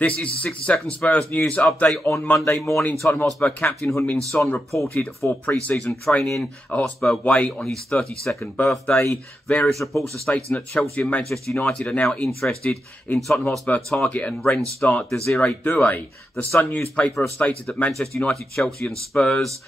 This is the 60 second Spurs news update on Monday morning. Tottenham Hotspur captain Heung-min Son reported for pre-season training at Hotspur Way on his 32nd birthday. Various reports are stating that Chelsea and Manchester United are now interested in Tottenham Hotspur target and Rennes star Désiré Doué. The Sun newspaper have stated that Manchester United, Chelsea and Spurs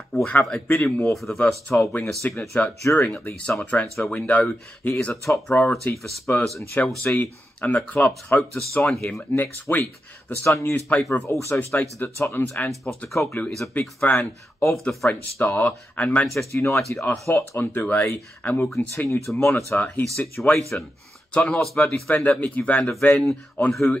will have a bidding war for the versatile winger signature during the summer transfer window. He is a top priority for Spurs and Chelsea and the clubs hope to sign him next week. The Sun newspaper have also stated that Tottenham's Ange Postecoglou is a big fan of the French star and Manchester United are hot on Doué and will continue to monitor his situation. Tottenham Hotspur defender Micky van de Ven on who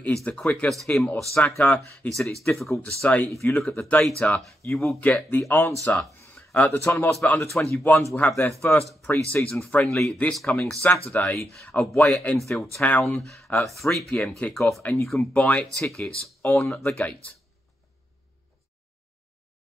is the quickest, him or Saka. He said it's difficult to say. If you look at the data, you will get the answer. Uh, the Tottenham Hotspur under 21s will have their first pre season friendly this coming Saturday away at Enfield Town, uh, 3 pm kickoff, and you can buy tickets on the gate.